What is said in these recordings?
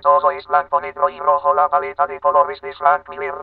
todo es blanco, negro y rojo, la paleta de colores de Frank Miller.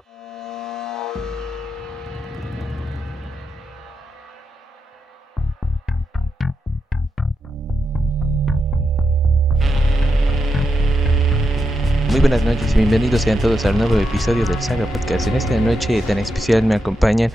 Muy buenas noches y bienvenidos sean todos al nuevo episodio del Saga Podcast. En esta noche tan especial me acompañan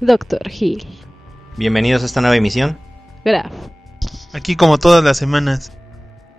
Doctor Hill. Bienvenidos a esta nueva emisión. Graf. Aquí como todas las semanas.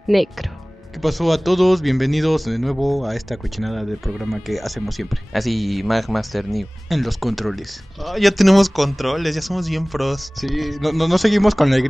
Necro. ¿Qué pasó a todos? Bienvenidos de nuevo a esta cochinada del programa que hacemos siempre. así Mag Master New. En los controles. Ah, ya tenemos controles, ya somos bien pros. Sí, no, no, no seguimos con la Y.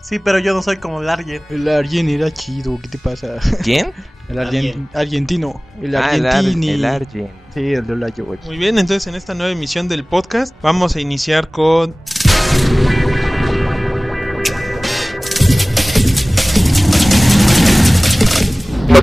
Sí, pero yo no soy como Largen. El Argen era chido, ¿qué te pasa? ¿Quién? El argen- argentino. El Ah, el, Ar- argentini. el Argent. Sí, el de Olayo, güey. Muy bien, entonces en esta nueva emisión del podcast vamos a iniciar con...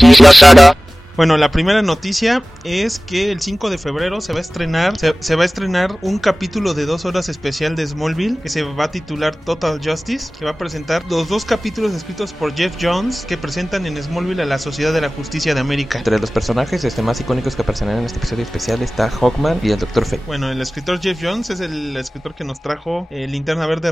Noticias Saga. Bueno, la primera noticia es que el 5 de febrero se va a estrenar se, se va a estrenar un capítulo de dos horas especial de Smallville que se va a titular Total Justice, que va a presentar los dos capítulos escritos por Jeff Jones que presentan en Smallville a la Sociedad de la Justicia de América. Entre los personajes este, más icónicos que aparecerán en este episodio especial está Hawkman y el Dr. Fate. Bueno, el escritor Jeff Jones es el escritor que nos trajo eh, Linterna Verde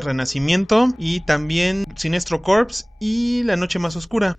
Renacimiento y también Sinestro Corps y La Noche Más Oscura.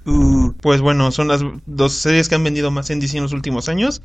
Pues bueno, son las dos series que han vendido más en DC en los últimos años.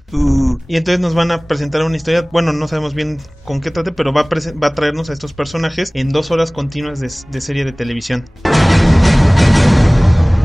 Y entonces nos van a presentar una historia, bueno, no sabemos bien con qué trate, pero va a, va a traernos a estos personajes en dos horas continuas de, de serie de televisión.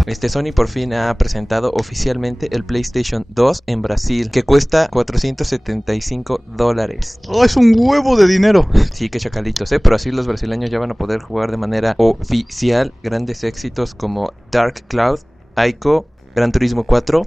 Este Sony por fin ha presentado oficialmente el PlayStation 2 en Brasil, que cuesta 475 dólares. Oh, es un huevo de dinero. Sí, que chacalitos, ¿eh? Pero así los brasileños ya van a poder jugar de manera oficial grandes éxitos como Dark Cloud, Ico, Gran Turismo 4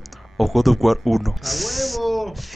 God of War 1.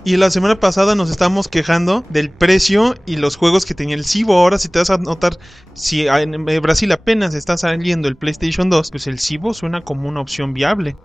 Y la semana pasada nos estábamos quejando del precio y los juegos que tenía el Cibo. Ahora, si te vas a notar, si en Brasil apenas está saliendo el PlayStation 2, pues el Cibo suena como una opción viable.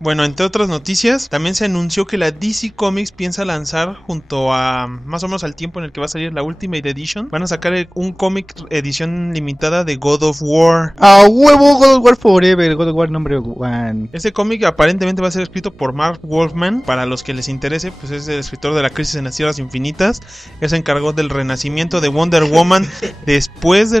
Bueno, entre otras noticias, también se anunció que la DC Comics piensa lanzar junto a más o menos al tiempo en el que va a salir la Ultimate Edition, van a sacar un cómic edición limitada de God of War. A huevo, God of War Forever, God of War number one. Este cómic aparentemente va a ser escrito por Mark Wolfman. Para los que les interese, pues es el escritor de La Crisis en las Tierras Infinitas. Él se encargó del renacimiento de Wonder Woman después de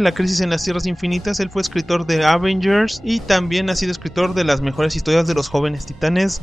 La Crisis en las Tierras Infinitas. Él fue escritor de Avengers y también ha sido escritor de las mejores historias de los jóvenes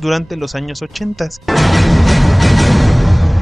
durante los años 80.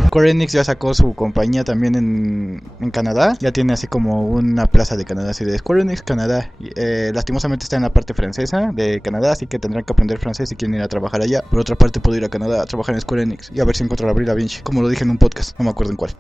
Square Enix ya sacó su compañía también en, en Canadá. Ya tiene así como una plaza de Canadá, así de Square Enix Canadá. Eh, lastimosamente está en la parte francesa de Canadá, así que tendrán que aprender francés si quieren ir a trabajar allá. Por otra parte, puedo ir a Canadá a trabajar en Square Enix y a ver si encuentro a Abril Vinci, como lo dije en un podcast, no me acuerdo en cuál.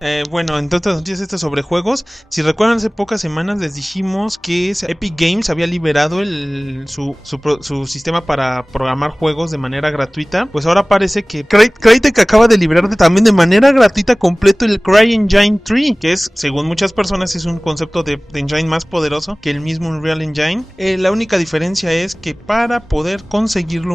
Eh, bueno, entre otras noticias estas sobre juegos, si recuerdan hace pocas semanas les dijimos que Epic Games había liberado el, su, su, sistema para programar juegos de manera gratuita. Pues ahora parece que Cry- Crytek acaba de liberar de- también de manera gratuita completo el CryEngine 3, que es, según muchas personas, es un concepto de, de engine más poderoso que el mismo Unreal Engine. Eh, la única diferencia es que para poder conseguirlo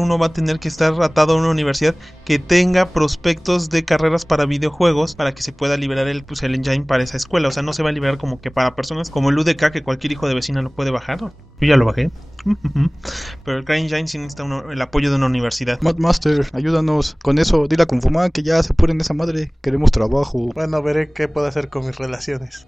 uno va a tener que estar atado a una universidad que tenga prospectos de carreras para videojuegos para que se pueda liberar el, pues, el engine para esa escuela. O sea, no se va a liberar como que para personas como el UDK que cualquier hijo de vecina lo puede bajar. Yo ya lo bajé. Pero el CryEngine sí necesita uno- el apoyo de una universidad. Madmaster, ayúdanos con eso. Dile a Confuma que ya se apuren esa madre. Queremos trabajo. Bueno, veré qué puedo hacer con mis relaciones.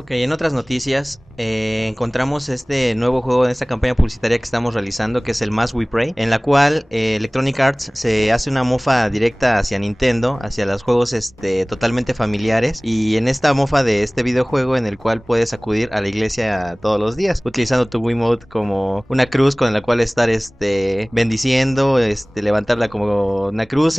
Ok, en otras noticias, eh, encontramos este nuevo juego en esta campaña publicitaria que estamos realizando, que es el Mass We Pray, en la cual eh, Electronic Arts se hace una mofa directa hacia Nintendo, hacia los juegos este, totalmente familiares, y en esta mofa de este videojuego en el cual puedes acudir a la iglesia todos los días, utilizando tu Wiimote como una cruz con la cual estar este, bendiciendo, este, levantarla como una cruz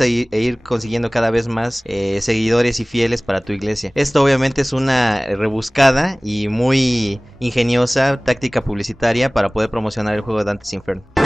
e, ir- e consiguiendo cada vez más eh, seguidores y fieles para tu iglesia. Esto obviamente es una rebuscada y muy ingeniosa táctica publicitaria para poder promocionar el juego de Dante's Inferno.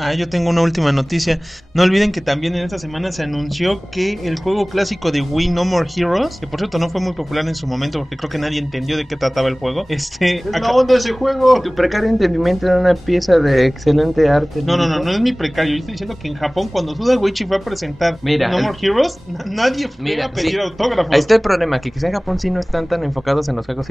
Ah, yo tengo una última noticia. No olviden que también en esta semana se anunció que el juego clásico de Wii No More Heroes, que por cierto no fue muy popular en su momento porque creo que nadie entendió de qué trataba el juego. Este, acá- onda ese juego. Tu precario entendimiento era una pieza de excelente arte. No, no, no, no es mi precario. Yo estoy diciendo que en Japón, cuando Suda Goichi fue a presentar Mira, No el- More Heroes, na- nadie fue Mira, a pedir sí. autógrafos. Ahí está el problema, que quizá en Japón sí no están tan enfocados en los juegos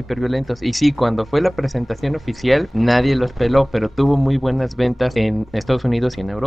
hiperviolentos. Y sí, cuando fue la presentación oficial, nadie los peló, pero tuvo muy buenas ventas en Estados Unidos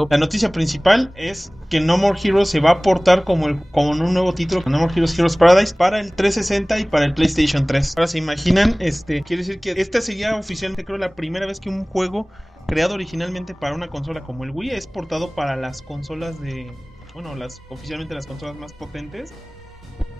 La noticia principal es que No More Heroes se va a portar como, el, como un nuevo título, No More Heroes Heroes Paradise, para el 360 y para el PlayStation 3. Ahora se imaginan, este, quiere decir que esta sería oficialmente creo la primera vez que un juego creado originalmente para una consola como el Wii es portado para las consolas de, bueno, las oficialmente las consolas más potentes.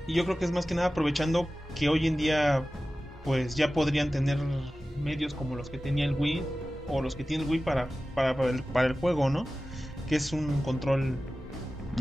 Y yo creo que es más que nada aprovechando que hoy en día pues ya podrían tener medios como los que tenía el Wii o los que tiene el Wii para, para, para el, para el juego, ¿no? Que es un control.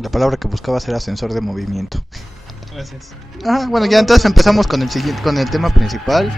La palabra que buscabas era sensor de movimiento. Gracias. Ah, bueno, ya entonces empezamos con el siguiente, con el tema principal.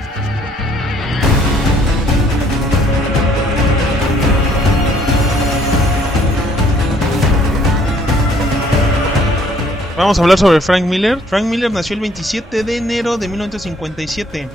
Vamos a hablar sobre Frank Miller. Frank Miller nació el 27 de enero de 1957.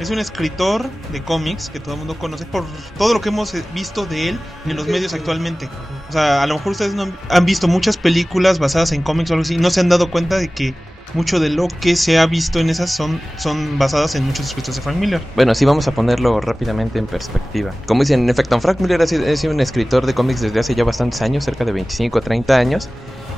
Es un escritor de cómics que todo el mundo conoce por todo lo que hemos eh, visto de él en los medios actualmente. O sea, a lo mejor ustedes no han- han visto muchas películas basadas en cómics o algo así y no se han dado cuenta de que mucho de lo que se ha visto en esas son, son basadas en muchos escritos de Frank Miller. Bueno, sí vamos a ponerlo rápidamente en perspectiva. Como dicen, en efecto, Frank Miller ha un escritor de cómics desde hace ya bastantes años, cerca de 25 o 30 años.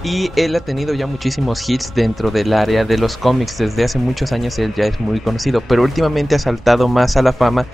Y él ha tenido ya muchísimos hits dentro del área de los cómics. Desde hace muchos años él ya es muy conocido. Pero últimamente ha saltado más a la fama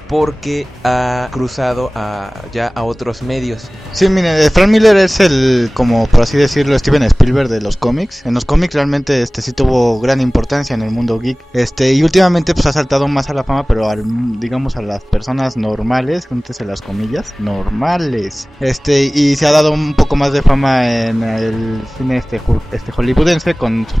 porque ha cruzado a, ya a otros medios. Sí, mire, eh, Frank Miller es el, como por así decirlo, Steven Spielberg de los cómics. En los cómics realmente este sí tuvo gran importancia en el mundo geek. Este, y últimamente pues ha saltado más a la fama, pero al, digamos a las personas normales, en las comillas, normales. Este, y se ha dado un poco más de fama en el cine este, este hollywoodense con sus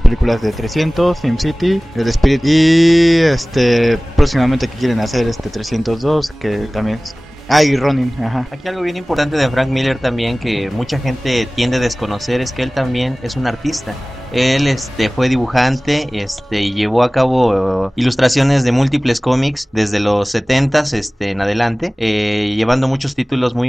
películas de 300, SimCity, El Spirit y este próximamente que quieren hacer este 302 que también es- Ah, y Ronin, ajá. Aquí algo bien importante de Frank Miller también que mucha gente tiende a desconocer es que él también es un artista. Él este fue dibujante, este y llevó a cabo eh, ilustraciones de múltiples cómics desde los 70s este en adelante, eh, llevando muchos títulos muy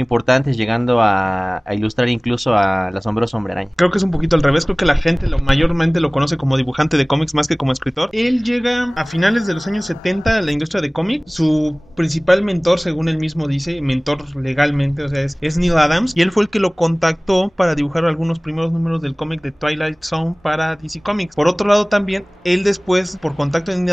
importantes, llegando a, a ilustrar incluso a La Sombra Hombre Araña. Creo que es un poquito al revés, creo que la gente lo mayormente lo conoce como dibujante de cómics más que como escritor. Él llega a finales de los años 70 a la industria de cómics. Su principal mentor, según él mismo dice, mentor legalmente, o sea, es, Neil Adams. Y él fue el que lo contactó para dibujar algunos primeros números del cómic de Twilight Zone DC Comics. Por otro lado también, él después, por contacto de Neil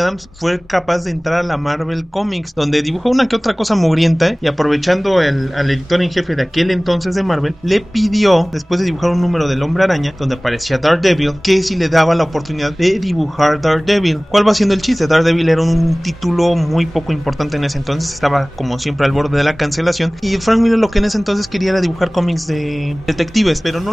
Adams, fue capaz de entrar a la Marvel Comics, donde dibujó una que otra cosa mugrienta y aprovechando el, al editor en jefe de aquel entonces de Marvel, le pidió, después de dibujar un número del Hombre Araña, donde aparecía Daredevil, que si le daba la oportunidad de dibujar Daredevil. ¿Cuál va siendo el chiste? Daredevil era un título muy poco importante en ese entonces, estaba como siempre al borde de la cancelación, y Frank Miller lo que en ese entonces quería era dibujar cómics de detectives, pero no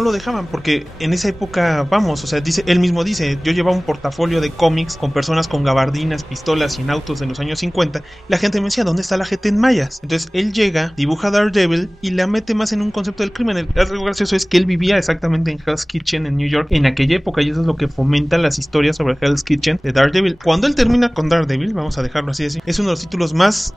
lo dejaban porque en esa época, vamos, o sea, dice, él mismo dice, yo llevaba un portafolio de cómics con personas con gabardinas, pistolas y en autos de los años 50, la gente me decía, ¿dónde está la gente en mayas? Entonces él llega, dibuja Daredevil y la mete más en un concepto del crimen. Algo gracioso es que él vivía exactamente en Hell's Kitchen en New York en aquella época y eso es lo que fomenta las historias sobre Hell's Kitchen de Daredevil. Cuando él termina con Daredevil, vamos a dejarlo así, así es uno de los títulos más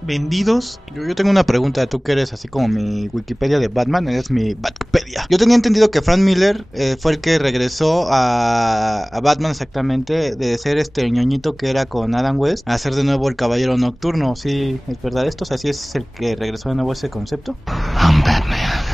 vendidos. Yo, yo tengo una pregunta, tú que eres así como mi Wikipedia de Batman, eres mi Batpedia. Yo tenía entendido que Frank Miller eh, fue el que regresó a, a Batman exactamente de ser este ñoñito que era con Adam West a ser de nuevo el Caballero Nocturno. ¿Sí es verdad esto? O sea, ¿sí es el que regresó de nuevo ese concepto?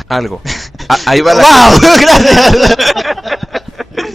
Algo. A- ahí va la ¡Gracias!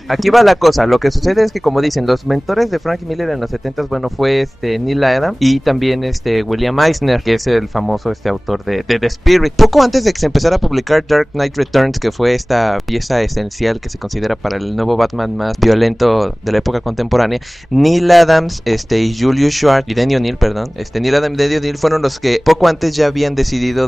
Aquí va la cosa, lo que sucede es que como dicen, los mentores de Frank Miller en los 70 bueno, fue este Neil Adam y también este William Eisner, que es el famoso este autor de, The Spirit. Poco antes de que se empezara a publicar Dark Knight Returns, que fue esta pieza esencial que se considera para el nuevo Batman más violento de la época contemporánea, Neil Adams, este y Julius Schwartz y Denny O'Neill, perdón, este Neil Adams y Denny O'Neill fueron los que poco antes ya habían decidido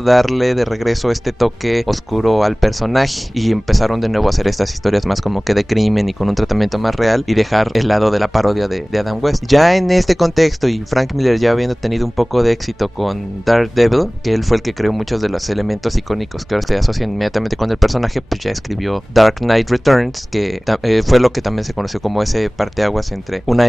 darle de regreso este toque oscuro al personaje y empezaron de nuevo a hacer estas historias más como que de crimen y con un tratamiento más real y dejar el lado de la parodia de, Adam West. Ya en este contexto y Frank Miller ya habiendo tenido un poco de éxito con Daredevil, que él fue el que creó muchos de los elementos icónicos que ahora se asocian inmediatamente con el personaje, pues ya escribió Dark Knight Returns, que eh, fue lo que también se conoció como ese parteaguas entre una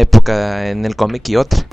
época en el cómic y otra.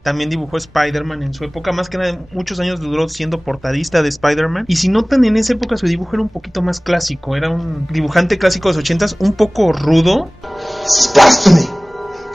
También dibujó Spider-Man en su época, más que nada muchos años duró siendo portadista de Spider-Man. Y si notan, en esa época su dibujo era un poquito más clásico, era un dibujante clásico de los ochentas, un poco rudo!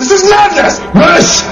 This is! This!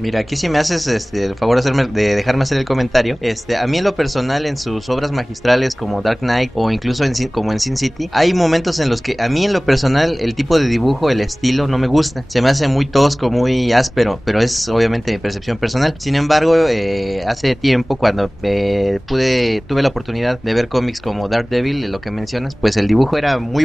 Mira, aquí si me haces este, el favor de, hacerme, de dejarme hacer el comentario. Este, a mí en lo personal, en sus obras magistrales como Dark Knight o incluso en, como en Sin City, hay momentos en los que a mí en lo personal el tipo de dibujo, el estilo no me gusta. Se me hace muy tosco, muy áspero, pero es obviamente mi percepción personal. Sin embargo, eh, hace tiempo cuando eh, pude, tuve la oportunidad de ver cómics como Daredevil, lo que mencionas, pues el dibujo era muy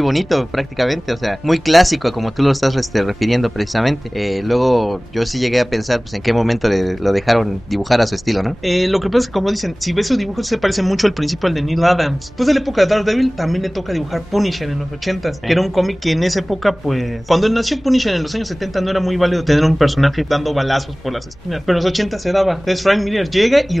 bonito prácticamente, o sea, muy clásico como tú lo estás este, refiriendo precisamente. Eh, luego yo sí llegué a pensar pues en qué momento le- lo dejaron dibujar a su estilo, ¿no? Eh, lo que pasa es que, como dicen, si ves su dibujo, se parece mucho al principio al de Neil Adams. Después de la época de Daredevil, también le toca dibujar Punisher en los 80s, que era un cómic que en esa época, pues. Cuando nació Punisher en los años 70, no era muy válido tener un personaje dando balazos por las esquinas. Pero en los 80 se daba. Entonces, Frank Miller llega y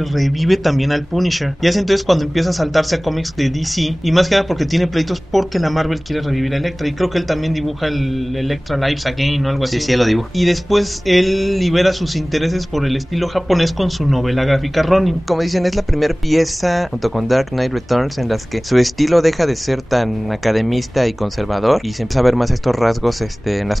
revive también al Punisher. Y es entonces cuando empieza a saltarse a cómics de DC. Y más que nada porque tiene pleitos porque la Marvel quiere revivir a Electra. Y creo que él también dibuja el Electra Lives Again o algo así. Sí, sí, lo dibujo. Y después él libera sus intereses por el estilo japonés con su novela gráfica Ronin. Como dicen, es la primera pieza junto con Dark Knight Returns en las que su estilo deja de ser tan academista y conservador y se empieza a ver más estos rasgos este, en las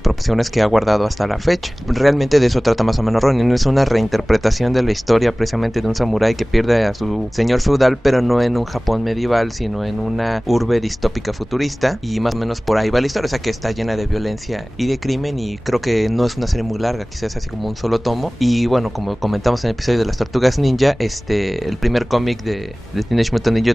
proporciones que ha guardado hasta la fecha. Realmente de eso trata más o menos Ronin, es una reinterpretación de la historia precisamente de un samurái que pierde a su señor feudal, pero no en un Japón medieval, sino en una urbe distópica futurista y más o menos por ahí va la historia, o sea que está llena de violencia y de crimen y creo que no es una serie muy larga, quizás así como un solo tomo y bueno, como comentamos en el episodio de las tortugas ninja, este el primer cómic de, de Teenage Mutant Ninja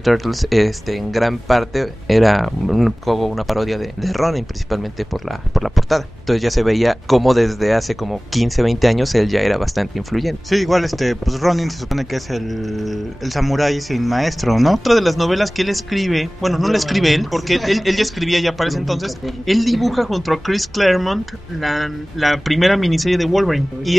Turtles este en gran parte era un juego, una parodia de, de Ronin principalmente por la por la portada. Entonces ya se veía como desde hace como 15, 20 años él ya era bastante influyente. Sí, igual este, pues Ronin se supone que es el, el samurái sin maestro, ¿no? Otra de las novelas que él escribe, bueno, no la escribe él, porque él, él ya escribía ya para ese entonces, él dibuja junto a Chris Claremont la, la primera miniserie de Wolverine. Y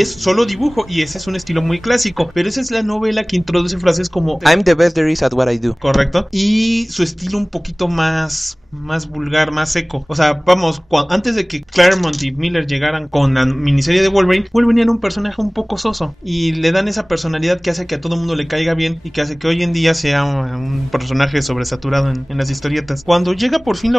es solo dibujo, y ese es un estilo muy clásico, pero esa es la novela que introduce frases como... I'm the best there is at what I do. Correcto. Y su estilo un poquito más más vulgar, más seco. O sea, vamos, antes de que Claremont y Miller llegaran con la miniserie de Wolverine, Wolverine era un personaje un poco soso y le dan esa personalidad que hace que a todo mundo le caiga bien y que hace que hoy en día sea un, personaje sobresaturado en, en las historietas. Cuando llega por fin la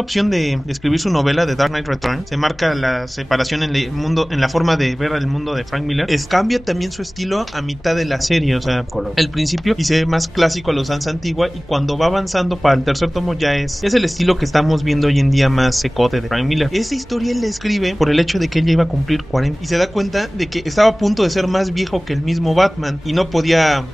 opción de, de escribir su novela de Dark Knight Returns, se marca la separación en el mundo, en la forma de ver el mundo de Frank Miller. Es, cambia también su estilo a mitad de la serie, o sea, el principio y se ve más clásico a los usanza antigua y cuando va avanzando para el tercer tomo ya es, es el estilo que estamos viendo hoy en día más secote de Frank Miller. Esa historia él la escribe por el hecho de que él ya iba a cumplir 40 y se da cuenta de que estaba a punto de ser más viejo que el mismo Batman y no podía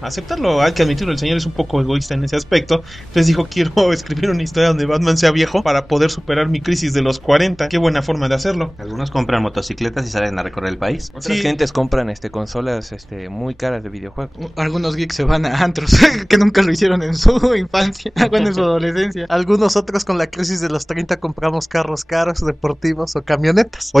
aceptarlo. Hay que admitirlo, el señor es un poco egoísta en ese aspecto. Entonces dijo, quiero escribir una historia donde Batman sea viejo para poder superar mi crisis de los 40. Qué buena forma de hacerlo. Algunos compran motocicletas y salen a recorrer el país. Otras Sí. gentes compran este consolas este muy caras de videojuegos. Algunos geeks se van a antros que nunca lo hicieron en su infancia, bueno, en su adolescencia. Algunos otros con la crisis de los 30 compramos carros caros, deportivos o camionetas. Hoy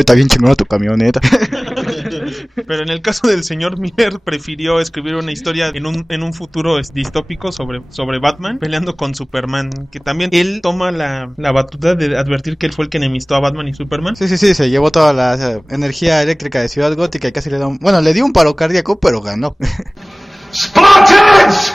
está bien chingona tu camioneta. Pero en el caso del señor Miller prefirió escribir una historia en un, en un futuro distópico sobre, sobre Batman peleando con Superman. Que también él toma la, la batuta de advertir que él fue el que enemistó a Batman y Superman. Sí, sí, sí, se llevó toda la eh, energía eléctrica de Ciudad Gótica y casi le da un... Bueno, le dio un paro cardíaco, pero ganó. Spartans!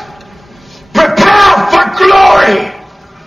Prepare for glory!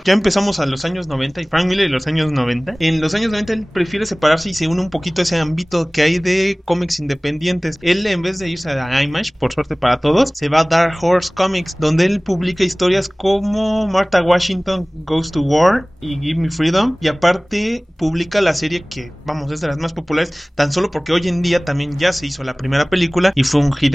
Ya empezamos a los años 90 y Frank Miller y los años 90. En los años 90 él prefiere separarse y se une un poquito a ese ámbito que hay de cómics independientes. Él en vez de irse a Image, por suerte para todos, se va a Dark Horse Comics, donde él publica historias como Martha Washington Goes to War y Give Me Freedom. Y aparte publica la serie que, vamos, es de las más populares, tan solo porque hoy en día también ya se hizo la primera película y fue un hit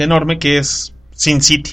enorme que es Sin City.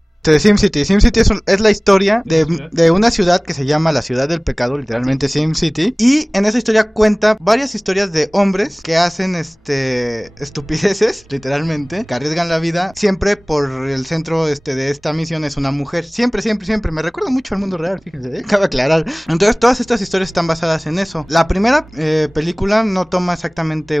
Este, SimCity. SimCity es, un- es la historia de, de una ciudad que se llama la ciudad del pecado, literalmente SimCity. Y en esa historia cuenta varias historias de hombres que hacen este estupideces, literalmente, que arriesgan la vida. Siempre por el centro este, de esta misión es una mujer. Siempre, siempre, siempre. Me recuerda mucho al mundo real, fíjense, ¿eh? cabe aclarar. Entonces, todas estas historias están basadas en eso. La primera eh, película no toma exactamente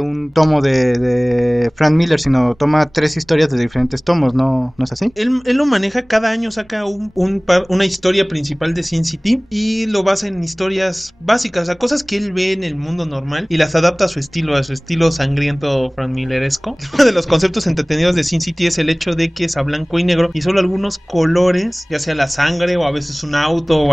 un tomo de, de Frank Miller, sino toma tres historias de diferentes tomos, ¿no, ¿no es así? Él, él lo maneja, cada año saca un, par- una historia principal de Sin City y lo basa en historias básicas, o cosas que él ve en el mundo normal y las adapta a su estilo, a su estilo sangriento Frank Milleresco. Uno de los conceptos entretenidos de Sin City es el hecho de que es a blanco y negro y solo algunos colores, ya sea la sangre o a veces un auto o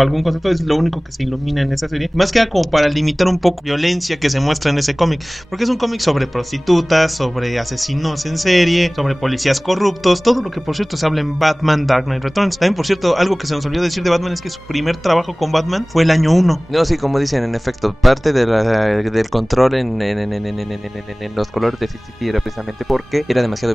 algún concepto, es lo único que se ilumina en esa serie. Más que nada como para limitar un poco violencia que se muestra en ese cómic, porque es un cómic sobre prostitutas, sobre asesinos en serie, sobre policías corruptos, todo lo que por cierto se habla en Batman Dark Knight Returns. También por cierto, algo que se nos olvidó decir de Batman es que su primer trabajo con Batman fue el año 1. No, sí, como dicen, en efecto, parte del control en, en, en, en, los colores de City era precisamente porque era demasiado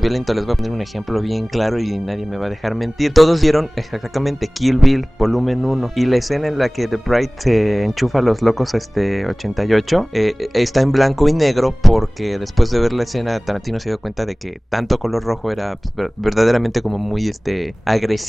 violento. Les voy a poner un ejemplo bien claro y nadie me va a dejar mentir. Todos vieron exactamente Kill Bill, volumen 1, y la escena en la que The Bright se enchufa a los locos este 88 eh, está en blanco y negro porque después de ver la escena Tarantino se dio cuenta de que tanto color rojo era pues, ver- verdaderamente como muy este agresivo.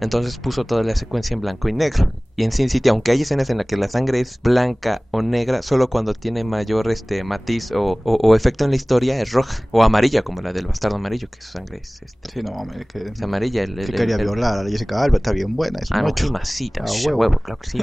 Entonces puso toda la secuencia en blanco y negro. Y en Sin City, aunque hay escenas en las que la sangre es blanca o negra, solo cuando tiene mayor este matiz o, o- o efecto en la historia es roja o amarilla, como la del bastardo amarillo, que su sangre es, este, Sí, no mames, que, es amarilla. El, el- que el- quería el- violar a la Jessica Alba, está bien buena, es Ah, no, ocho. qué masita, Ah, huevo. huevo, claro que sí.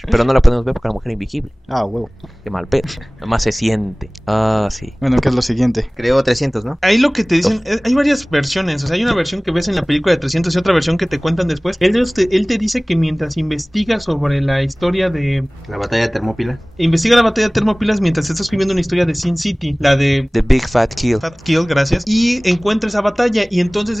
Pero no la podemos ver porque la mujer es invisible. Ah, huevo. Qué mal pedo. Nomás se siente. Ah, sí. Bueno, ¿qué es lo siguiente? Creo 300, ¿no? Ahí lo que te dicen, eh, hay varias versiones, o sea, hay una versión que ves en la película de 300 y otra versión que te cuentan después. Él te, él te dice que mientras investiga sobre la historia de... La batalla de Termópila. Investiga la batalla de Termópilas mientras está escribiendo una historia de Sin City, la de The Big Fat Kill. Fat Kill, gracias. Y encuentra esa batalla y entonces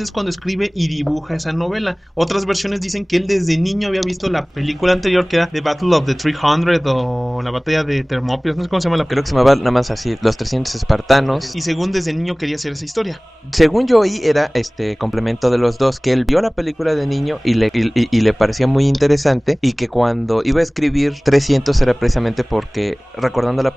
es cuando escribe y dibuja esa novela. Otras versiones dicen que él desde niño había visto la película anterior que era The Battle of the 300 o la batalla de Termópilas, no sé cómo se llama la Creo que se llamaba nada más así, los 300 espartanos. Y según desde niño quería hacer esa historia. Según yo oí, era este complemento de los dos, que él vio la película de niño y le, y, y- y le parecía muy interesante y que cuando iba a escribir 300 era precisamente porque recordando la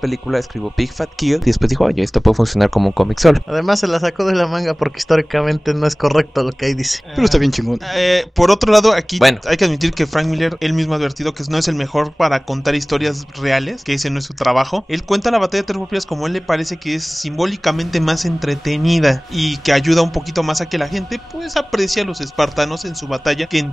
película escribió Big Fat Kill y después dijo, oye, esto puede funcionar como un cómic solo. Además se la sacó de la manga porque históricamente no es correcto lo que ahí dice. Pero está bien chingón. Eh, por otro lado, aquí Bueno. hay que admitir que Frank Miller, él mismo ha advertido que no es el mejor para contar historias reales, que ese no es su trabajo. Él cuenta la batalla de Termópilas como él le parece que es simbólicamente más entretenida y que ayuda un poquito más a que la gente pues aprecia a los espartanos en su batalla, que en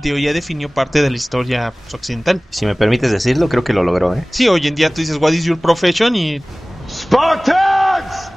teoría definió parte de la historia pues, occidental. Si me permites decirlo, creo que lo logró, ¿eh? Sí, hoy en día tú dices, what is your profession? Y Spartans!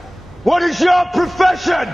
What is your profession?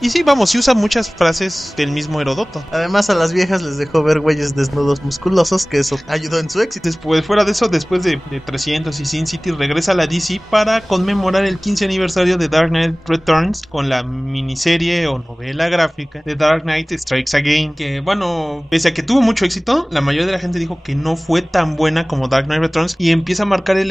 Y sí, vamos, sí usa muchas frases del mismo Herodoto. Además a las viejas les dejó ver güeyes desnudos musculosos, que eso ayudó en su éxito. Después, fuera de eso, después de, de 300 y Sin City, regresa a la DC para conmemorar el 15 aniversario de Dark Knight Returns con la miniserie o novela gráfica de Dark Knight Strikes Again. Que, bueno, pese a que tuvo mucho éxito, la mayoría de la gente dijo que no fue tan buena como Dark Knight Returns y empieza a marcar el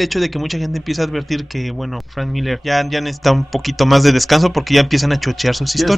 hecho de que mucha gente empieza a advertir que, bueno, Frank Miller ya, ya necesita un poquito más de descanso porque ya empiezan a chochear sus historias.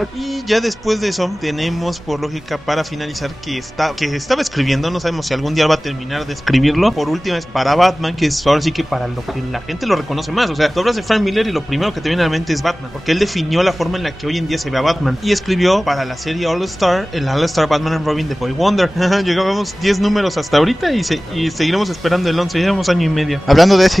Y ya después de eso, tenemos por lógica para finalizar que está que estaba escribiendo, no sabemos si algún día va a terminar de escribirlo. Por última es para Batman, que es ahora sí que para lo que la gente lo reconoce más. O sea, tú hablas de Frank Miller y lo primero que te viene a la mente es Batman, porque él definió la forma en la que hoy en día se ve a Batman. Y escribió para la serie All Star, el All Star Batman and Robin de Boy Wonder. Llegábamos 10 números hasta ahorita y, se- y seguiremos esperando el 11. Llevamos año y medio. Hablando de esa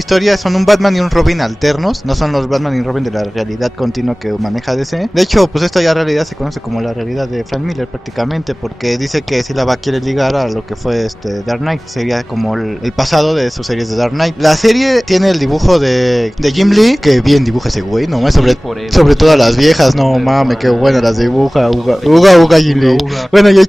historia, son un Batman y un Robin alternos, no son los Batman y Robin de la realidad continua que maneja DC. De hecho, pues esta ya realidad se conoce como la realidad de Frank Miller prácticamente, porque dice que si la va a quiere ligar a lo que fue este Dark Knight, sería como el, el pasado de sus series de Dark Knight. La serie tiene el dibujo de, de Jim Lee, que bien dibuja ese güey, nomás sobre, sobre todas las viejas, no mames, qué buena las dibuja, uga, uga, uga Jim Lee. Bueno, y el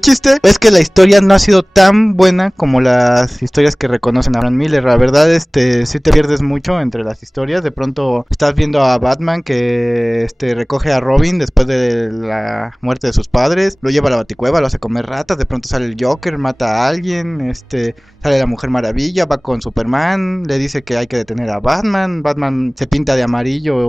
chiste es que la historia no ha sido tan buena como las historias que reconocen a Frank Miller. La verdad, este, sí te pierdes mucho entre las historias. De pronto estás viendo a Batman que este recoge a Robin Después de la muerte de sus padres, lo lleva a la baticueva, lo hace comer ratas, de pronto sale el Joker, mata a alguien, este, sale la Mujer Maravilla, va con Superman, le dice que hay que detener a Batman, Batman se pinta de amarillo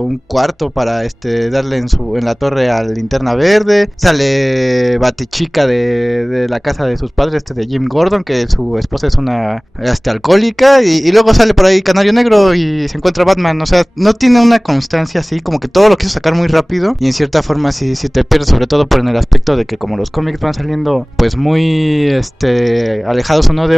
un cuarto para este darle en su en la torre a la linterna verde, sale Batichica de, de la casa de sus padres, este de Jim Gordon, que su esposa es una este, alcohólica, y, y luego sale por ahí Canario Negro y se encuentra Batman, o sea, no tiene una constancia así, como que todo lo quiso sacar muy rápido, y en cierta forma sí, sí te pierdes, sobre todo por en el aspecto de que como los cómics van saliendo pues muy este alejados uno de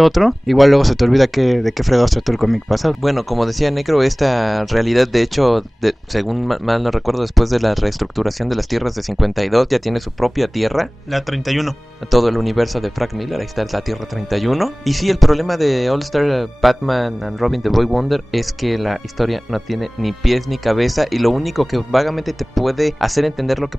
otro, igual luego se te olvida que, de qué fregados trató el cómic pasado. Bueno, como decía Necro, esta realidad, de hecho, de- según ma- mal no recuerdo, después de la reestructuración de las tierras de 52, ya tiene su propia tierra. La 31. Todo el universo de Frank Miller, ahí está la Tierra 31. Y sí, el problema de All Star eh, Batman and Robin the Boy Wonder es que la historia no tiene ni pies ni cabeza. Y lo único que vagamente te puede hacer entender lo que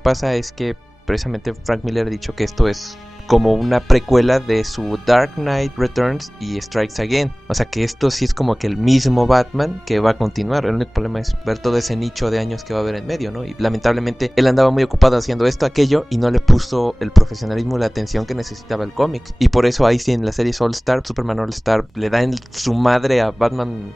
pasa es que precisamente Frank Miller ha dicho que esto es como una precuela de su Dark Knight Returns y Strikes Again. O sea que esto sí es como que el mismo Batman que va a continuar. El único problema es ver todo ese nicho de años que va a haber en medio, ¿no? Y lamentablemente él andaba muy ocupado haciendo esto, aquello y no le puso el profesionalismo y la atención que necesitaba el cómic. Y por eso ahí sí en la serie All Star, Superman All Star le da su madre a Batman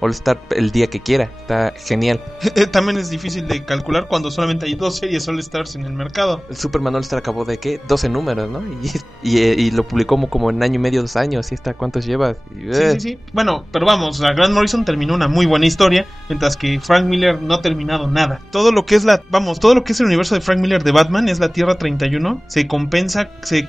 All Star el día que quiera. Está genial. También es difícil de calcular cuando solamente hay dos series All Stars en el mercado. El Superman All Star acabó de qué? 12 números, ¿no? Y, y, eh, y lo publicó como, como en año y medio, dos años. ¿Y está cuántos llevas? Y, Sí, eh, sí, sí. Bueno, pero vamos, la Grant Morrison terminó una muy buena historia, mientras que Frank Miller no ha terminado nada. Todo lo que es la, vamos, todo lo que es el universo de Frank Miller de Batman es la Tierra 31, se compensa, se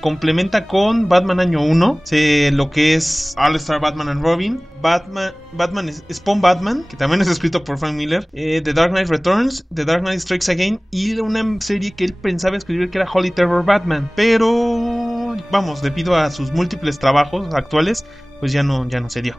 complementa con Batman año 1, se, lo que es All Star Batman and Robin, Batman, Batman Spawn Batman, que también es escrito por Frank Miller, eh, The Dark Knight Returns, The Dark Knight Strikes Again y una serie que él pensaba escribir que era Holy Terror Batman, pero vamos, debido a sus múltiples trabajos actuales, pues ya no, ya no se dio.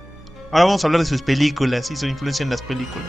Ahora vamos a hablar de sus películas y su influencia en las películas.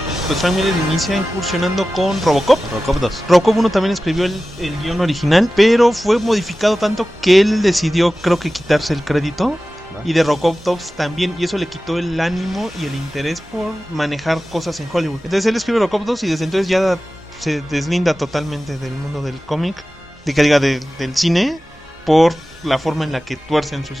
Pues Frank Miller inicia incursionando con Robocop. Robocop 2. Robocop 1 también escribió el, el guion original, pero fue modificado tanto que él decidió, creo que, quitarse el crédito. Y de Robocop 2 también, y eso le quitó el ánimo y el interés por manejar cosas en Hollywood. Entonces él escribe Robocop 2 y desde entonces ya se deslinda totalmente del mundo del cómic, de que diga de- del cine, por la forma en la que tuercen sus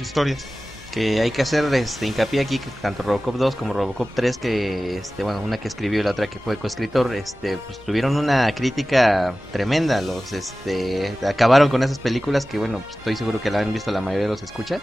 historias. Que hay que hacer este hincapié aquí que tanto Robocop 2 como Robocop 3 que este bueno, una que escribió y la otra que fue coescritor, este pues tuvieron una crítica tremenda, los este acabaron con esas películas que bueno, pues, estoy seguro que la han visto la mayoría de los escuchas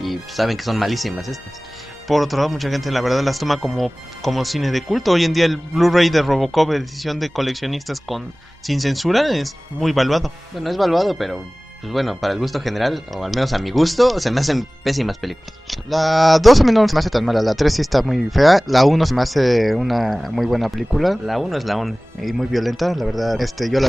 y pues, saben que son malísimas estas. Por otro lado, mucha gente la verdad las toma como, como cine de culto. Hoy en día el Blu-ray de Robocop, edición de coleccionistas con sin censura, es muy valuado. Bueno, es valuado, pero pues bueno, para el gusto general, o al menos a mi gusto, se me hacen pésimas películas. La 2 a mí no se me hace tan mala, la 3 sí está muy fea, la 1 se me hace una muy buena película La 1 es la 1. y muy violenta, la verdad. Este, yo la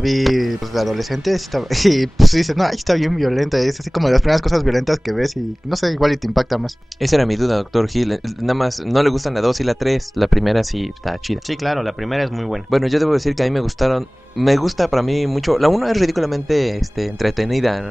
vi pues, de adolescente estaba- y pues dices, no, ahí está bien violenta, es así como de las primeras cosas violentas que ves y no sé, igual y te impacta más. Esa era mi duda, doctor Hill. Nada más, no le gustan la 2 y la 3. La primera sí está chida. Sí, claro, la primera es muy buena. Bueno, yo debo decir que a mí me gustaron. Me gusta para mí mucho. La 1 es ridículamente este, entretenida.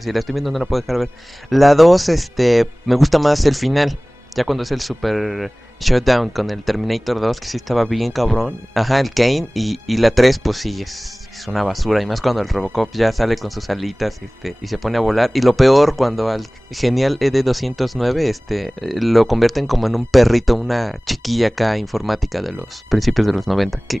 Si la estoy viendo, no la puedo dejar ver. La 2, este, me gusta más el final. Ya cuando es el super shutdown con el Terminator 2, que sí estaba bien cabrón. Ajá, el Kane. Y, y la 3, pues sí, es, es una basura. Y más cuando el Robocop ya sale con sus alitas este, y se pone a volar. Y lo peor, cuando al genial ED209 este, lo convierten como en un perrito, una chiquilla acá informática de los principios de los 90. ¿Qué,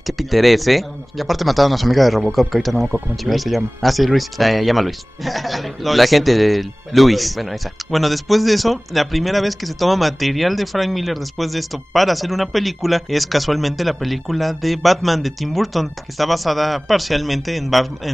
qué piterés, eh? Y aparte mataron a su amiga de Robocop, que ahorita no me acuerdo cómo chingada se llama. Ah, sí, Luis. Eh, llama Luis. La gente de Luis. Bueno, esa. Bueno, después de eso, la primera vez que se toma material de Frank Miller después de esto para hacer una película es casualmente la película de Batman de Tim Burton, que está basada parcialmente en,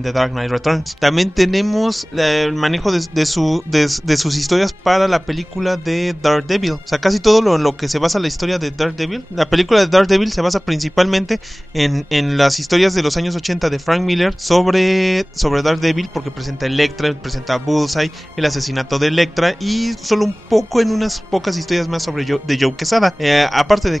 The Dark Knight Returns. También tenemos eh, el manejo de, su, de, sus historias para la película de Daredevil. O sea, casi todo lo lo que se basa la historia de Daredevil. La película de Daredevil se basa principalmente en, en las historias de los años 80 de Frank Miller sobre, sobre Daredevil, porque presenta Electra, presenta Bullseye, el asesinato de Electra y solo un poco en unas pocas historias más sobre Joe, de Quesada. Eh, aparte de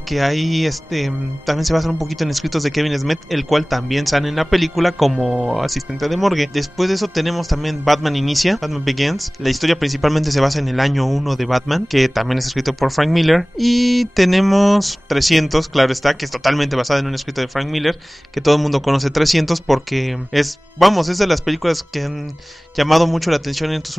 que ahí este, también se basa un poquito en escritos de Kevin Smith, el cual también sale en la película como asistente de morgue. Después de eso tenemos también Batman Inicia, Batman Begins. La historia principalmente se basa en el año 1 de Batman, que también es escrito por Frank Miller. Y tenemos 300, claro está, que es totalmente basada en un escrito de Frank Miller, que todo el mundo conoce 300 porque es, vamos, es de las películas que han llamado mucho la atención en estos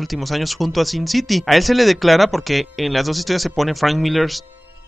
últimos años junto a Sin City. A él se le declara porque en las dos historias se pone Frank Miller's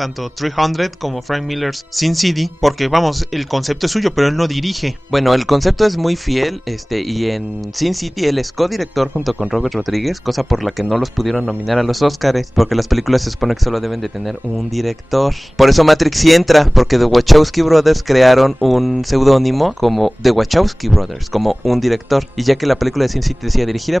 tanto 300 como Frank Miller's Sin City, porque vamos, el concepto es suyo, pero él no dirige. Bueno, el concepto es muy fiel, este, y en Sin City él es co-director junto con Robert Rodríguez, cosa por la que no los pudieron nominar a los Oscars, porque las películas se supone que solo deben de tener un director. Por eso Matrix sí entra, porque The Wachowski Brothers crearon un seudónimo como The Wachowski Brothers, como un director. Y ya que la película de Sin City decía dirigida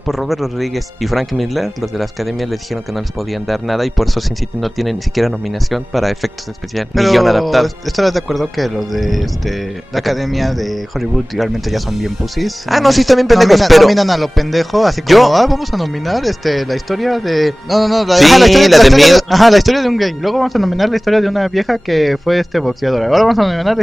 por Robert Rodríguez y Frank Miller, los de la academia le dijeron que no les podían dar nada y por eso Sin City no tiene ni siquiera nominación para efectos especiales, ni guion adaptado. ¿Estarás de acuerdo que los de este, la academia de Hollywood realmente ya son bien pusis? Ah, no, sí, bien pendejos, Nominan, pero- nominan a lo pendejo, así como, Yo- ah, vamos a nominar este, la historia de... No, no, no, la, Sí, ajá, la historia, la de historia Mil- Ajá, la historia de un gay. Luego vamos a nominar la historia de una vieja que fue este boxeadora. Ahora vamos a nominar la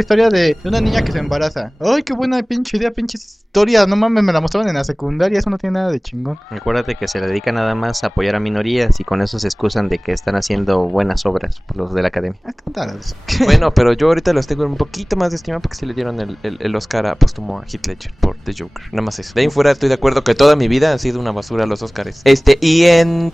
historia de, de una niña que se embaraza. Ay, qué buena pinche idea, pinche historia. No mames, me la mostraban en la secundaria, eso no tiene nada de chingón. Acuérdate que se le dedica nada más a apoyar a minorías y con eso se excusan de que están haciendo buenas obras por los de la academia. Ah. Bueno, pero yo ahorita los tengo un poquito más de estima porque sí le dieron el, el, el Oscar a póstumo a Heath Ledger por The Joker. Nada más eso. De ahí en fuera estoy de acuerdo que toda mi vida han sido una basura los Oscars. Este, y en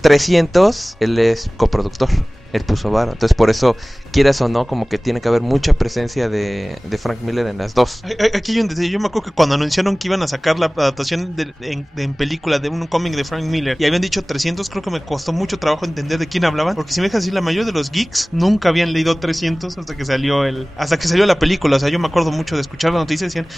300 él es coproductor. Él puso varo. Entonces por eso, quieras o no, como que tiene que haber mucha presencia de, de Frank Miller en las dos. Aquí hay un detalle. Yo me acuerdo que cuando anunciaron que iban a sacar la adaptación de- en, de- en película de un cómic de Frank Miller y habían dicho 300, creo que me costó mucho trabajo entender de quién hablaban. Porque si me dejas decir, la mayoría de los geeks nunca habían leído 300 hasta que salió el hasta que salió la película. O sea, yo me acuerdo mucho de escuchar la noticia y decían,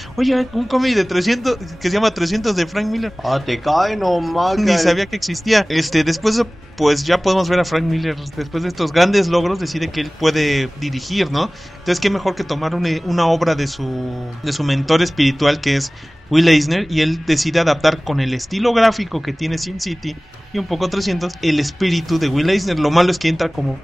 oye, un cómic de 300 que se llama 300 de Frank Miller. Ah, te cae nomás. Ni sabía que existía. Este, después, pues ya podemos ver a Frank Miller, después de estos grandes logros, decide que él puede dirigir, ¿no? Entonces, qué mejor que tomar una, una obra de su, de su mentor espiritual, que es Will Eisner, y él decide adaptar con el estilo gráfico que tiene Sin City y un poco 300, el espíritu de Will Eisner. Lo malo es que entra como,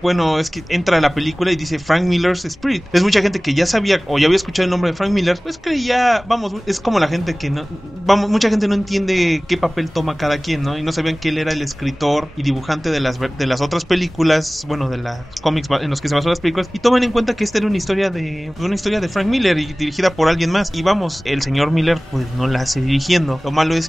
bueno, es que entra a la película y dice Frank Miller's Spirit. Es mucha gente que ya sabía o ya había escuchado el nombre de Frank Miller, pues creía, vamos, es como la gente que no, vamos, mucha gente no entiende qué papel toma cada quien, ¿no? Y no sabían que él era el escritor y dibujante de las, de las otras películas, bueno, de las cómics en los que se basan las películas, y toman en cuenta que esta era una historia de, una historia de Frank Miller y dirigida por alguien más. Y vamos, el señor Miller, pues no la hace dirigiendo. Lo malo es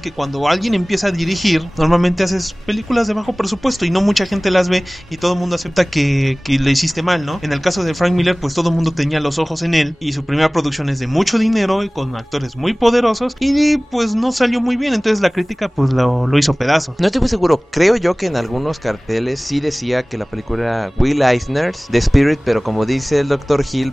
que cuando alguien empieza a dirigir, normalmente haces películas de bajo presupuesto y no mucha gente las ve y todo el mundo acepta que, que le hiciste mal, ¿no? En el caso de Frank Miller, pues todo el mundo tenía los ojos en él y su primera producción es de mucho dinero y con actores muy poderosos y pues no salió muy bien, entonces la crítica pues lo, lo hizo pedazo. No estoy muy seguro, creo yo que en algunos carteles sí decía que la película era Will Eisner's The Spirit, pero como dice el Dr. Hill,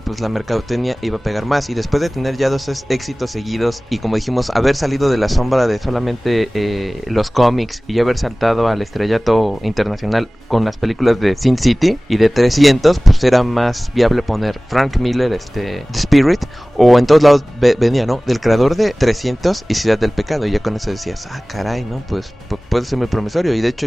pues la mercadotecnia iba a pegar más. Y después de tener ya dos éxitos seguidos y como dijimos, haber salido de la sombra de solamente eh, los cómics y haber saltado al estrellato internacional con las películas de Sin City y de 300, pues era más viable poner Frank Miller, este, The Spirit, o en todos lados ve- venía, ¿no? Del creador de 300 y Ciudad del Pecado. Y ya con eso decías, ah, caray, ¿no? Pues pu- puede ser muy promisorio. Y de hecho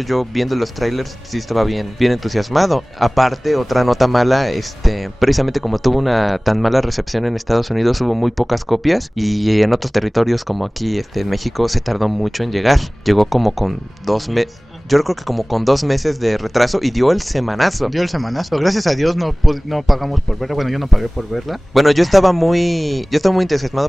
yo viendo los trailers sí estaba bien, bien entusiasmado. Aparte, otra nota mala, este, precisamente como tuvo una tan mala recepción en Estados Unidos, hubo muy pocas copias. Y en otros territorios como aquí, este, en México, se tardó mucho en llegar. Llegó como con dos meses. Yo creo que como con dos meses de retraso y dio el semanazo. Dio el semanazo. Gracias a Dios no, no pagamos por verla. Bueno, yo no pagué por verla. Bueno, yo estaba muy, yo estaba muy entusiasmado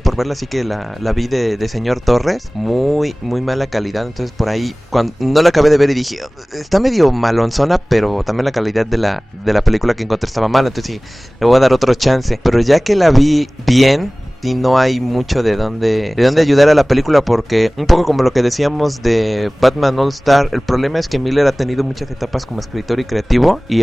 por verla, así que la, la vi de, de señor Torres, muy, muy mala calidad, entonces por ahí, cuando no la acabé de ver y dije, está medio malonzona, pero también la calidad de la, de la película que encontré estaba mala, entonces dije, le voy a dar otro chance, pero ya que la vi bien, sí no hay mucho de dónde, de dónde ayudar a la película porque un poco como lo que decíamos de Batman All Star, el problema es que Miller ha tenido muchas etapas como escritor y creativo y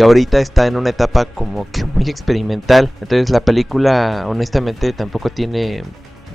ahorita está en una etapa como que muy experimental. Entonces la película honestamente tampoco tiene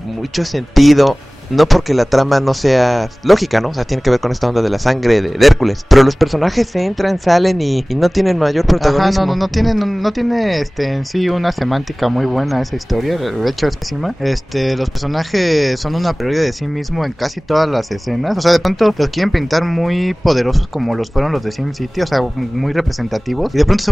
mucho sentido. No porque la trama no sea lógica, ¿no? O sea, tiene que ver con esta onda de la sangre de, de Hércules. Pero los personajes entran, salen y, y no tienen mayor protagonismo. Ajá, no, no, no tiene, no, no tiene este, en sí una semántica muy buena esa historia, de hecho es pésima. Este, los personajes son una parodia de sí mismo en casi todas las escenas, o sea, de pronto los quieren pintar muy poderosos como los fueron los de Sim City, o sea, muy representativos, y de pronto se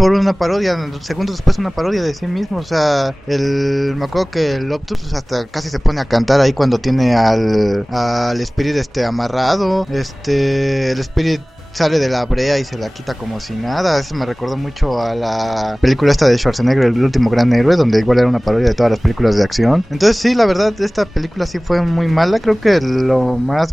vuelve una parodia, segundos después una parodia de sí mismo, o sea, el, me acuerdo que el Optus pues, hasta casi se pone a cantar ahí cuando tiene al al, al Spirit este amarrado. Este, el Spirit sale de la brea y se la quita como si nada. Eso me recordó mucho a la película esta de Schwarzenegger, El último gran héroe, donde igual era una parodia de todas las películas de acción. Entonces sí, la verdad, esta película sí fue muy mala. Creo que lo más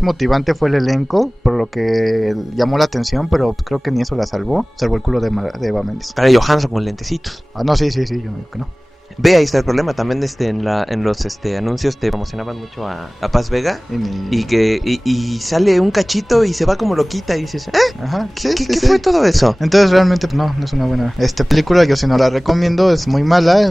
motivante fue el elenco, por lo que llamó la atención, pero creo que ni eso la salvó, salvo el culo de, Ma- de Eva Méndez. Cara Johansson con lentecitos. Ah, no, sí, sí, sí, yo digo que no. Ve, ahí está el problema. También este, en, la, en los este, anuncios te promocionaban mucho a, a Paz Vega. Y ni- Y que y, y sale un cachito y se va como loquita y dices, ¿eh? Ajá, sí, ¿Qué, sí, qué sí. fue todo eso? Entonces realmente pues, no, no es una buena esta película, yo sí no la recomiendo, es muy mala,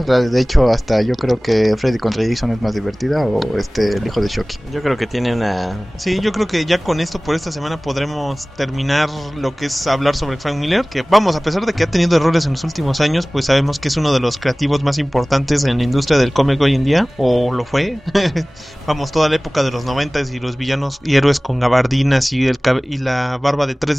de hecho hasta yo creo que Freddy contra Jason es más divertida o este el hijo de Shocky. Yo creo que tiene una... Sí, yo creo que ya con esto por esta semana podremos terminar lo que es hablar sobre Frank Miller, que vamos, a pesar de que ha tenido errores en los últimos años, pues sabemos que es uno de los creativos más importantes en la industria del cómic hoy en día, o lo fue. vamos, toda la época de los noventas y los villanos y héroes con gabardinas y, el, y la barba de tres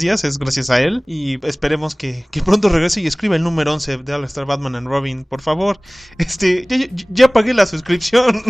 días es gracias a él. Y esperemos que, que pronto regrese y escriba el número 11 de All Star Batman and Robin, por favor. Este, ya, ya- ya pagué la suscripción.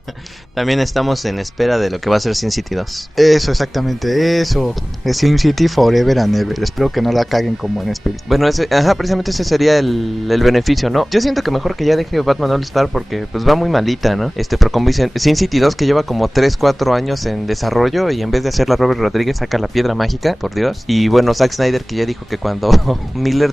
También estamos en espera de lo que va a ser Sin City 2. Eso, exactamente, eso, es SimCity Forever and Ever, espero que no la caguen como en Spirit. Bueno, ese, ajá, precisamente ese sería el, el beneficio, ¿no? Yo siento que mejor que ya deje Batman All Star porque pues va muy malita, ¿no? Este, pero como dicen, Sin City 2 que lleva como 3, 4 años en desarrollo y en vez de hacerla Robert Rodríguez saca la piedra mágica, por Dios. Y bueno, Zack Snyder que ya dijo que cuando Miller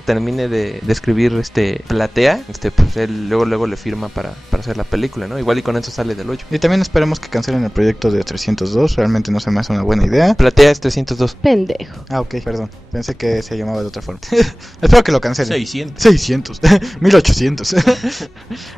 termine de, de escribir este Platea, este, pues él luego luego le firma para, para hacer la película, ¿no? Igual y con eso sale del hoyo. Y también esperemos que cancelen el proyecto de 302, realmente no se me hace una buena idea. Platea es 302. Pendejo. Ah, ok, perdón, pensé que se llamaba de otra forma. espero que lo cancelen. 600. 600, 1800.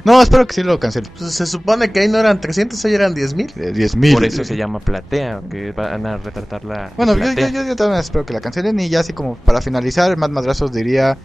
No, espero que sí lo cancelen. Pues se supone que ahí no eran 300, ahí eran 10 mil. Eh, 10 mil. Por eso se llama Platea, que van a retratar la Bueno, yo, platea. yo, yo, yo también espero que la cancelen y ya así como para finalizar, Matt Madrazos diría,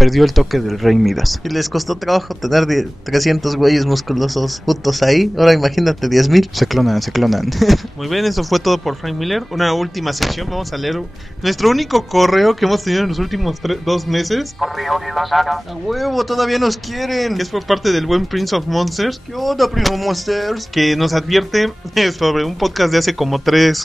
perdió el toque del Rey Midas. Y les costó trabajo tener die- 300 güeyes musculosos putos ahí. Ahora imagínate 10 mil. Se clonan, se clonan. Muy bien, eso fue todo por Frank Miller. Una última sección, vamos a leer nuestro único correo que hemos tenido en los últimos dos meses, Correo de la saga. A huevo, todavía nos quieren. que es por parte del buen Prince of Monsters, ¿Qué onda, primo Monsters? que nos advierte sobre un podcast de hace como tres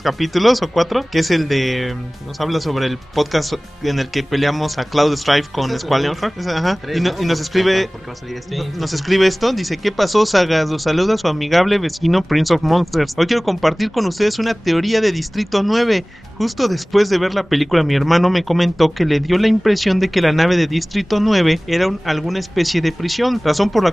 capítulos o cuatro, que es el de... Nos habla sobre el podcast en el que peleamos a Cloud Strife con Squall Ajá. Y, no- y nos escribe... ¿Por qué va a salir este? Nos escribe esto, dice, ¿qué pasó, sagas? Los saluda su amigable vecino Prince of Monsters. Hoy quiero compartir con ustedes una teoría de Distrito 9. Justo después de ver la película, mi hermano me comentó que le dio la impresión de que la nave de Distrito 9 era un- alguna especie de prisión, razón por la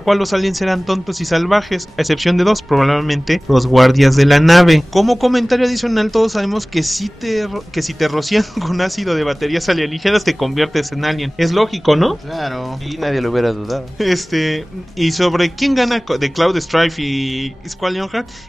cual los aliens eran tontos y salvajes, a excepción de dos, probablemente los guardias de la nave. Como comentario adicional, todos sabemos que si te, que si te rocian con ácido de baterías alienígenas te conviertes en alien. Es lógico, ¿no? Claro. Y nadie lo hubiera dudado. Este, y sobre quién gana de Cloud Strife y Squall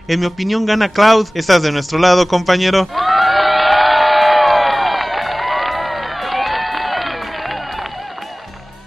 en mi opinión gana Cloud. Estás de nuestro lado, compañero.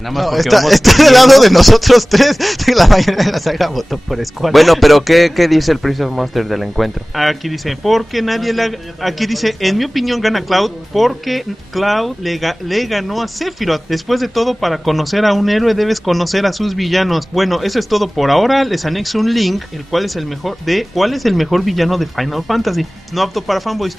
Nada más No, porque está, vamos está del lado de nosotros tres. La mayoría de la saga votó por Squall. Bueno, pero ¿qué, qué dice el Prince of Monster del encuentro? Aquí dice, porque nadie la... Aquí dice, en mi opinión gana Cloud porque Cloud le, ga- le ganó a Sephiroth. Después de todo, para conocer a un héroe debes conocer a sus villanos. Bueno, eso es todo por ahora. Les anexo un link, el cual es el mejor de cuál es el mejor villano de Final Fantasy. No apto para fanboys.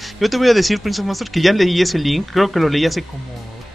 Yo te voy a decir, Prince of Monster, que ya leí ese link. Creo que lo leí hace como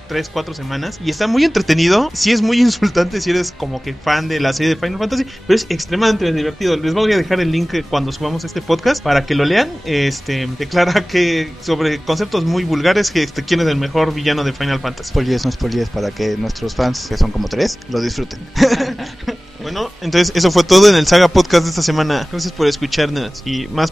3, 4 semanas. Y está muy entretenido. Sí es muy insultante si eres como que fan de la serie de Final Fantasy. Pero es extremadamente divertido. Les voy a dejar el link cuando subamos este podcast para que lo lean. Este declara que sobre conceptos muy vulgares que este, quién es el mejor villano de Final Fantasy. No spoilies, para que nuestros fans, que son como tres, lo disfruten. Bueno, entonces eso fue todo en el Saga Podcast de esta semana. Gracias por escucharnos y más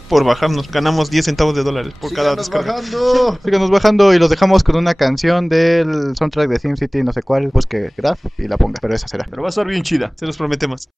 por bajarnos. Ganamos 10 centavos de dólares por cada descarga. bajando. Síganos bajando y los dejamos con una canción del soundtrack de SimCity, no sé cuál. Busque Graph y la ponga, pero esa será. Pero va a estar bien chida. Se los prometemos.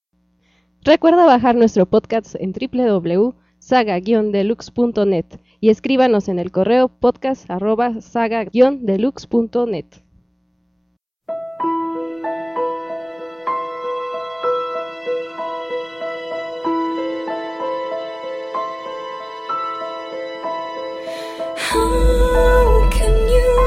Recuerda bajar nuestro podcast en www.saga-deluxe.net y escríbanos en el correo podcast@saga-deluxe.net. How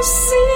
see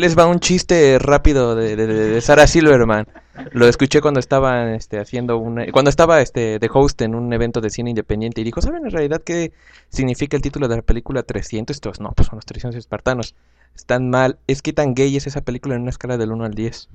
les va un chiste rápido de, de, de- Sarah Silverman. Lo escuché cuando estaba este, haciendo una, cuando estaba este, de host en un evento de cine independiente y dijo, ¿saben en realidad qué significa el título de la película 300? Y todos, no, pues son los 300 espartanos. Están mal. Es que tan gay es esa película en una escala del 1 al 10.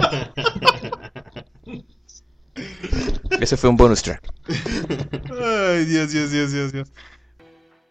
Ese fue un bonus track. Ay, Dios, Dios, Dios, Dios, Dios.